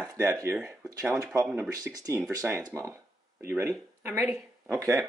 Math Dad here with challenge problem number 16 for Science Mom. Are you ready? I'm ready. Okay.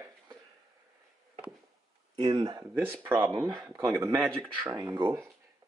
In this problem, I'm calling it the magic triangle.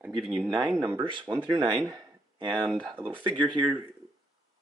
I'm giving you nine numbers, one through nine, and a little figure here.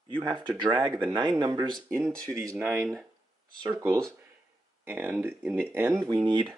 You have to drag the nine numbers into these nine circles, and in the end, we need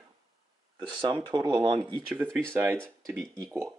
the sum total along each of the three sides to be equal.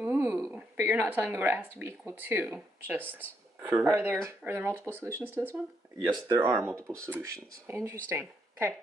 Ooh, but you're not telling me what it has to be equal to. Just Correct. are there are there multiple solutions to this one? Yes, there are multiple solutions. Interesting. Okay.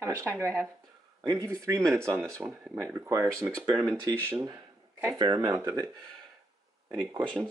How much time do I have? I'm going to give you three minutes on this one. It might require some experimentation, a fair amount of it. Any questions?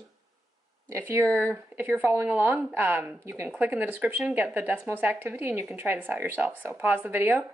If you're if you're following along, um, you can click in the description, get the Desmos activity, and you can try this out yourself. So pause the video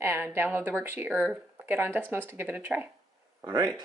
and download the worksheet or get on Desmos to give it a try. All right,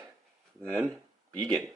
then begin.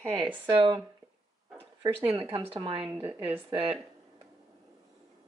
Okay, so first thing that comes to mind is that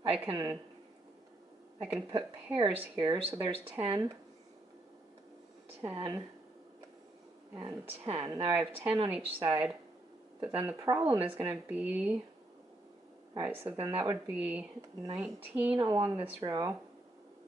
I can I can put pairs here. So there's 10, 10, and 10. Now I have 10 on each side, but then the problem is going to be all right, so then that would be 19 along this row.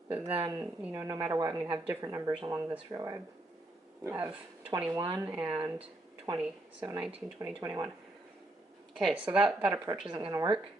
But then, you know, no matter what, I'm going to have different numbers along this row. I'd have 21 and 20. So 19, 20, 21. Okay, so that, that approach isn't going to work.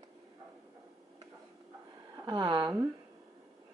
Um,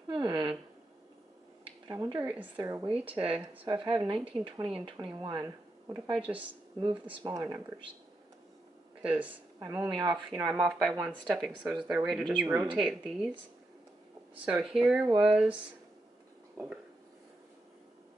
hmm. But I wonder, is there a way to... So if I have 19, 20, and 21, what if I just move the smaller numbers? Because I'm only off, you know, I'm off by one stepping, so is there a way to just Ooh. rotate these? So here was Clever.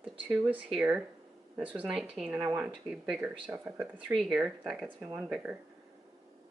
the 2 was here. This was 19, and I want it to be bigger. So if I put the 3 here, that gets me one bigger.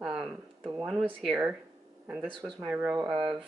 Um, the 1 was here, and this was my row of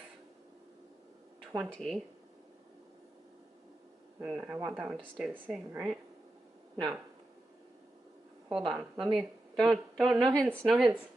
20. And I want that one to stay the same, right? No. Hold on. Let me. Don't. Don't. No hints. No hints.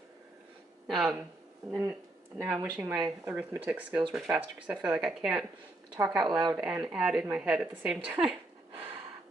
Um, and now I'm wishing my arithmetic skills were faster because I feel like I can't talk out loud and add in my head at the same time.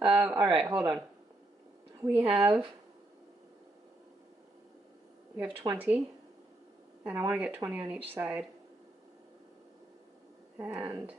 um, all right, hold on. We have we have 20, and I want to get 20 on each side. And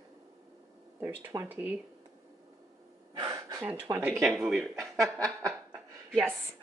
there's 20 and 20. I can't believe it. Yes.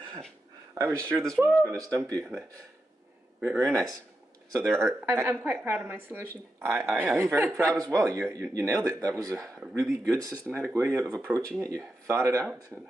I was sure this one was going to stump you. Very, nice. So there are. I'm, I'm quite proud of my solution. I, I, I'm very proud as well. You, you, you nailed it. That was a, a really good systematic way of approaching it. You thought it out and,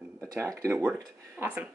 and attacked, and it worked. Awesome.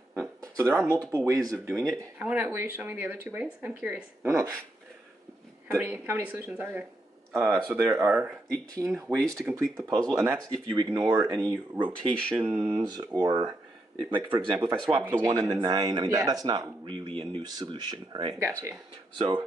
So there are multiple ways of doing it. I want to. Will you show me the other two ways? I'm curious. No, no. How The- many how many solutions are there? Uh, so there are 18 ways to complete the puzzle, and that's if you ignore any rotations or, it- like for example, if I swap the one and the nine, I mean Yeah. that, that's not really a new solution, right? Got you. So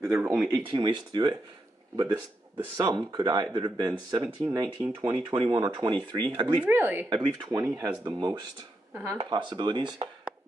there were only 18 ways to do it, but this the sum could either have been 17, 19, 20, 21, or 23. I believe Really? I believe 20 has the most Uh huh. possibilities,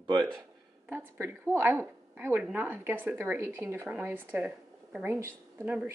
but That's pretty cool. I I would not have guessed that there were 18 different ways to arrange the numbers.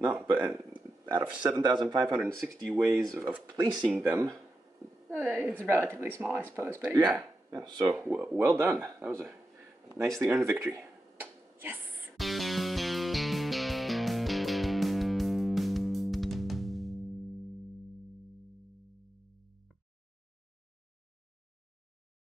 no, but out of 7,560 ways of, of placing them, Uh, it's relatively small, I suppose, but yeah, yeah. So w- well done. That was a nicely earned victory. Yes.